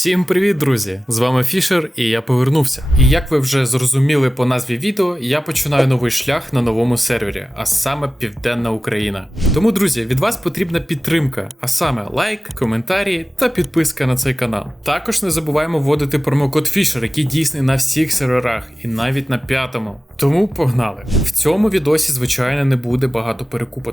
Всім привіт, друзі! З вами Фішер, і я повернувся. І як ви вже зрозуміли по назві відео, я починаю новий шлях на новому сервері, а саме Південна Україна. Тому, друзі, від вас потрібна підтримка, а саме лайк, коментарі та підписка на цей канал. Також не забуваємо вводити промокод Фішер, який дійсний на всіх серверах і навіть на п'ятому. Тому погнали. В цьому відосі, звичайно, не буде багато перекупа,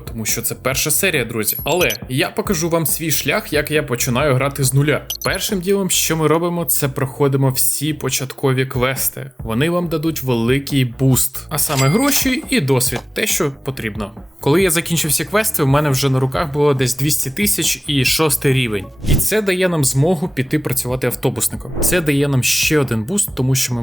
тому що це перша серія, друзі. Але я покажу вам свій шлях, як я починаю грати з нуля. Першим ділом, що ми робимо, це проходимо всі початкові квести. Вони вам дадуть великий буст, а саме гроші і досвід, те, що потрібно. Коли я закінчив всі квести, у мене вже на руках було десь 200 тисяч і шостий рівень. І це дає нам змогу піти працювати автобусником. Це дає нам ще один буст, тому що ми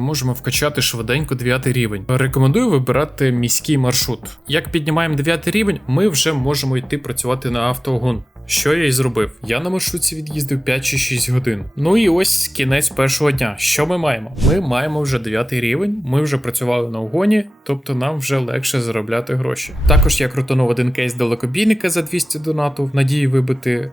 можемо вкачати швиденько 9 рівень. Рекомендую вибирати міський маршрут. Як піднімаємо 9 рівень, ми вже можемо йти працювати на автогон. Що я і зробив? Я на маршрутці від'їздив 5 чи 6 годин. Ну і ось кінець першого дня. Що ми маємо? Ми маємо вже 9 рівень, ми вже працювали на угоні, тобто нам вже легше заробляти гроші. Також я крутанув один кейс далекобійника за 200 донату в надії вибити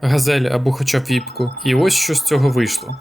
газель або хоча б віпку. І ось що з цього вийшло.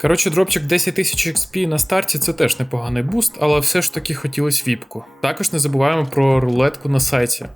Коротше, дропчик 10 тисяч XP на старті це теж непоганий буст, але все ж таки хотілося віпку. Також не забуваємо про рулетку на сайті.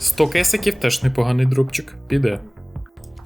Сто кесиків теж непоганий дропчик. Піде.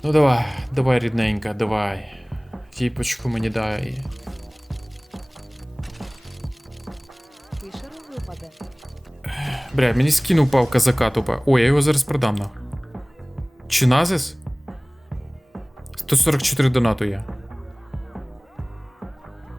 Ну давай, давай, рідненька, давай. Віпочку мені дай. Бля, мені скін упав казака тупа. Ой, я його зараз продам на. Чи назис? 144 донату є.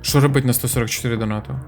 Що робить на 144 донату?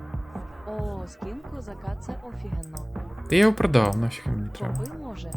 О, скін козака це офігенно. Та я його продав, нафіг мені треба. Купи може.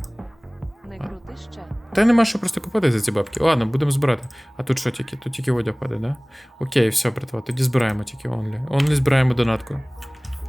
Не крути ще. Та нема що просто купити за ці бабки. Ладно, будемо збирати. А тут що тільки? Тут тільки одяг падає, да? Окей, все, братва, тоді збираємо тільки онлі. Онлі збираємо донатку.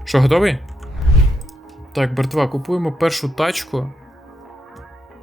Що, готовий? Так, братва, купуємо першу тачку.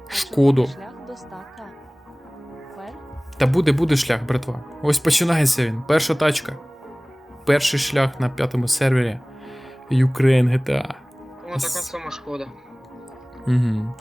Шкоду. Та буде, буде шлях, братва. Ось починається він. Перша тачка. Перший шлях на п'ятому сервері. Ukraine GTA. О, така сама шкода. Угу.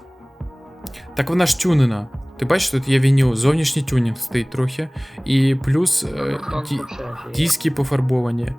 Так вона ж тюнена. Ти бачиш, тут є вініл, зовнішній тюнінг стоїть трохи. І плюс е, ді- диски пофарбовані,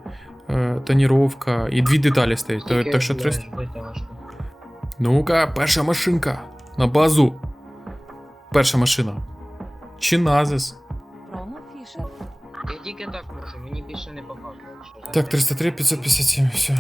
тоніровка і дві деталі стоять. То, так що 300. Ну-ка, перша машинка. На базу. Перша машина. Чи назис? Промо Фішер. Я тільки так можу, мені більше не показує. Так, 303, 557, все.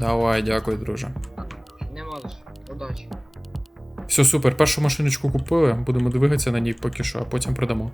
Давай, дякую, друже. Не можеш. Удачі. Все, супер, першу машиночку купили, будемо дивитися на ній поки що, а потім продамо.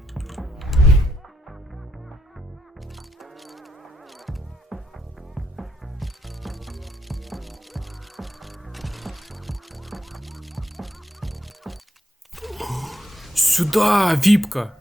Сюда, віпка!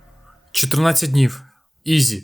14 днів. Ізі.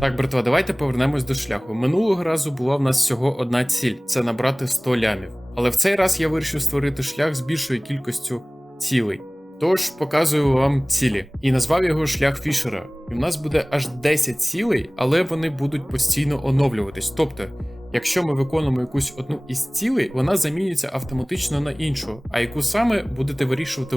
Так, братва, давайте повернемось до шляху. Минулого разу була в нас всього одна ціль це набрати 100 лямів. Але в цей раз я вирішив створити шлях з більшою кількістю цілей. Тож показую вам цілі і назвав його шлях Фішера. І в нас буде аж 10 цілей, але вони будуть постійно оновлюватись. Тобто, якщо ми виконуємо якусь одну із цілей, вона замінюється автоматично на іншу, а яку саме будете вирішувати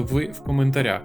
ви в коментарях.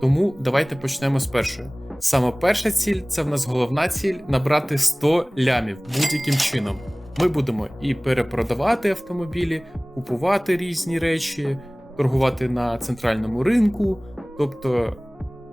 Тому давайте почнемо з першої. Саме перша ціль це в нас головна ціль набрати 100 лямів будь-яким чином. Ми будемо і перепродавати автомобілі, купувати різні речі, торгувати на центральному ринку. Тобто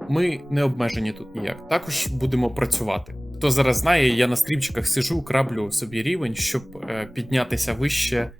ми не обмежені тут ніяк. Також будемо працювати. Хто зараз знає, я на стрімчиках сижу, краблю собі рівень, щоб е, піднятися вище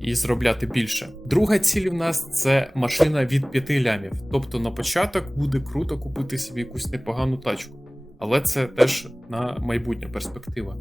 і зробляти більше. Друга ціль в нас це машина від 5 лямів. Тобто на початок буде круто купити собі якусь непогану тачку, але це теж на майбутнє перспектива.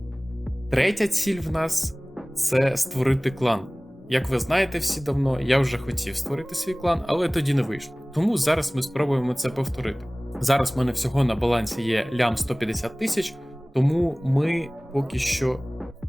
Третя ціль в нас це створити клан. Як ви знаєте всі давно, я вже хотів створити свій клан, але тоді не вийшло. Тому зараз ми спробуємо це повторити. Зараз в мене всього на балансі є лям 150 тисяч, тому ми поки що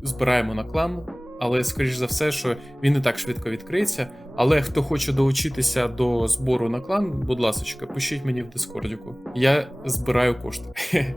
збираємо на клан, але скоріш за все, що він не так швидко відкриється. Але хто хоче долучитися до збору на клан, будь ласка, пишіть мені в дискордіку. Я збираю кошти.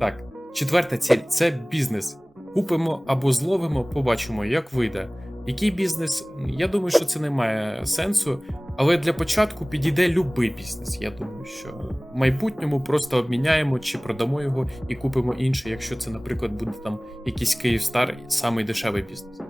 так, четверта ціль це бізнес. Купимо або зловимо, побачимо, як вийде. Який бізнес? Я думаю, що це не має сенсу. Але для початку підійде любий бізнес. Я думаю, що в майбутньому просто обміняємо чи продамо його і купимо інший, якщо це, наприклад, буде там якийсь Київстар, самий дешевий бізнес.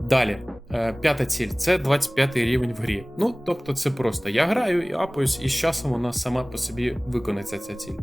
Далі, е, п'ята ціль це 25 рівень в грі. Ну, тобто, це просто я граю і апаюсь, і з часом вона сама по собі виконається ця ціль.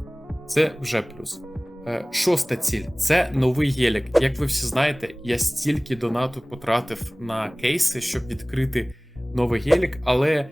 Це вже плюс. Е, Шоста ціль це новий гелік. Як ви всі знаєте, я стільки донату потратив на кейси, щоб відкрити новий гелік, але е,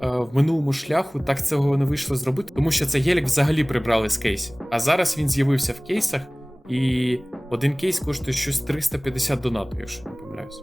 в минулому шляху так цього не вийшло зробити, тому що цей гелік взагалі прибрали з кейсів. А зараз він з'явився в кейсах, і один кейс коштує щось 350 донату, якщо не помиляюсь.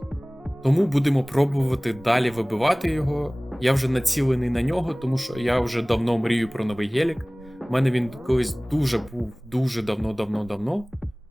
Тому будемо пробувати далі вибивати його. Я вже націлений на нього, тому що я вже давно мрію про новий гелік. У мене він колись дуже був дуже давно-давно-давно.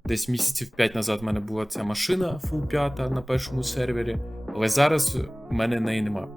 Десь місяців 5 назад в мене була ця машина Full 5 на першому сервері, але зараз в мене неї нема.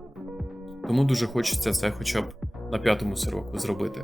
Тому дуже хочеться це хоча б на п'ятому серваку зробити.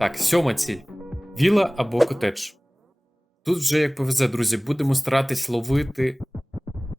Так, сьома ціль: віла або котедж. Тут вже як повезе, друзі, будемо старатись ловити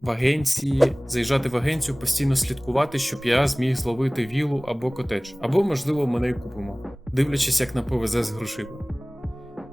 в агенції, заїжджати в агенцію, постійно слідкувати, щоб я зміг зловити вілу або котедж. Або, можливо, ми не купимо, дивлячись, як на повезе з грошима.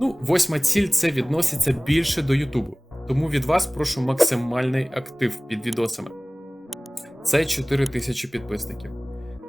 Ну, восьма ціль це відноситься більше до Ютубу. Тому від вас прошу максимальний актив під відосами. Це 4 тисячі підписників.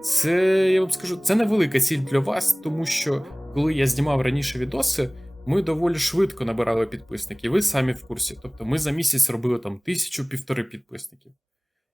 Це, я вам скажу, це невелика ціль для вас, тому що коли я знімав раніше відоси, ми доволі швидко набирали підписників. Ви самі в курсі. Тобто ми за місяць робили там тисячу півтори підписників.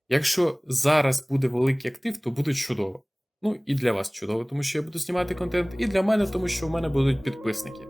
Якщо зараз буде великий актив, то буде чудово. Ну і для вас чудово, тому що я буду знімати контент, і для мене, тому що в мене будуть підписники.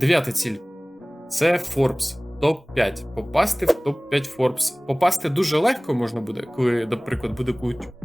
Дев'ята ціль це Forbes. Топ-5. Попасти в топ-5 Forbes. Попасти дуже легко можна буде, коли, наприклад, буде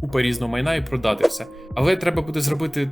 купа різного майна і продати все. Але треба буде зробити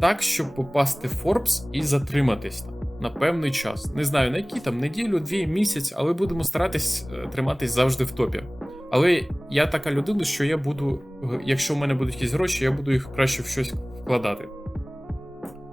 так, щоб попасти в Forbes і затриматись там на певний час. Не знаю на який там неділю, дві, місяць, але будемо старатись е, триматись завжди в топі. Але я така людина, що я буду, е, якщо в мене будуть якісь гроші, я буду їх краще в щось вкладати.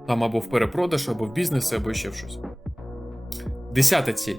Там або в перепродаж, або в бізнес, або ще в щось. Десята ціль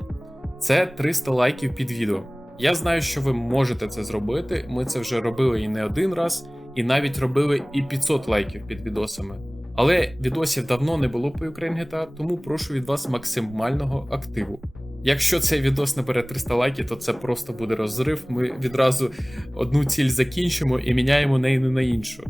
це 300 лайків під відео. Я знаю, що ви можете це зробити. Ми це вже робили і не один раз, і навіть робили і 500 лайків під відосами. Але відосів давно не було по Ukraine GTA, тому прошу від вас максимального активу. Якщо цей відос набере 300 лайків, то це просто буде розрив. Ми відразу одну ціль закінчимо і міняємо неї на іншу.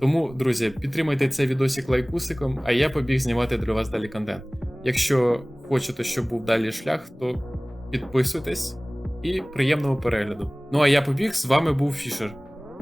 Тому, друзі, підтримайте цей відосик лайкусиком, а я побіг знімати для вас далі контент. Якщо хочете, щоб був далі шлях, то підписуйтесь і приємного перегляду. Ну а я побіг, з вами був Фішер.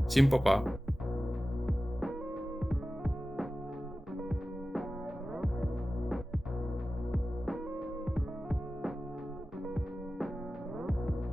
Всім па-па.